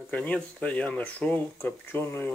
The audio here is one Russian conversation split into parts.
Наконец-то я нашел копченую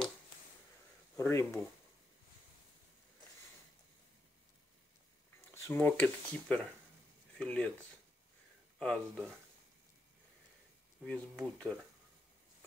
рыбу. Смокет Кипер филет Азда. Визбутер.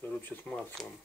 Короче, с маслом.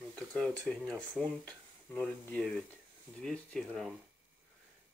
Вот такая вот фигня. Фунт 0,9. 200 грамм.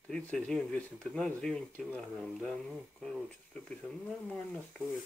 30 гривен, 215 гривен килограмм. Да, ну, короче, 150. Ну, нормально стоит.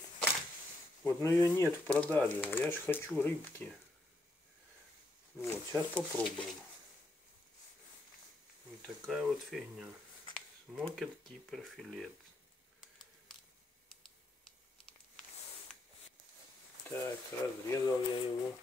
Вот, но ее нет в продаже. А я же хочу рыбки. Вот, сейчас попробуем. Вот такая вот фигня. Смокет кипер филет. Так, разрезал я его.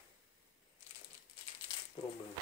Пробуем.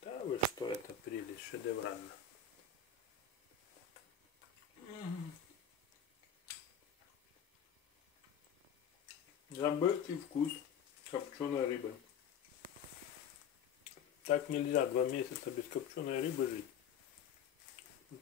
Да вы что, это прелесть, шедеврально. Забытый вкус копченой рыбы. Так нельзя два месяца без копченой рыбы жить.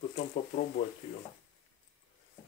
Потом попробовать ее.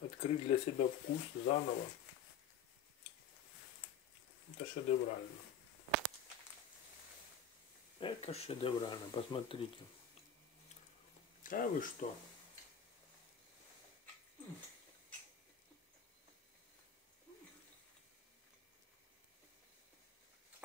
Открыть для себя вкус заново. Это шедеврально. Это шедеврально. Посмотрите. А вы что?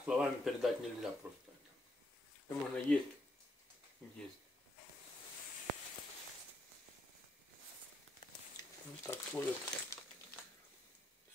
Словами передать нельзя просто. Это можно есть. Есть. Вот такой вот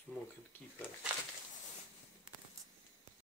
смокет кипер.